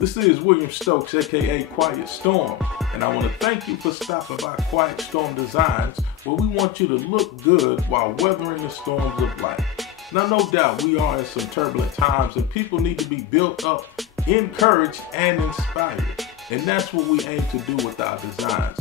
This is William Stokes, aka Quiet Storm, and I want to thank you for stopping by Quiet Storm Designs, where we want you to look good while weathering the storms of life. Now, no doubt we are in some turbulent times, and people need to be built up, encouraged, and inspired. And that's what we aim to do with our designs.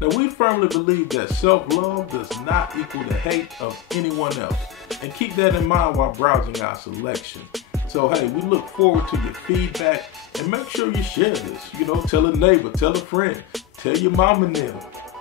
Now, we firmly believe that self love does not equal the hate of anyone else. And keep that in mind while browsing our selection. So, hey, we look forward to your feedback and make sure you share this. You know, tell a neighbor, tell a friend, tell your mom and them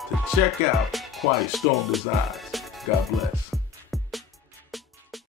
to check out Quiet Storm Designs. God bless.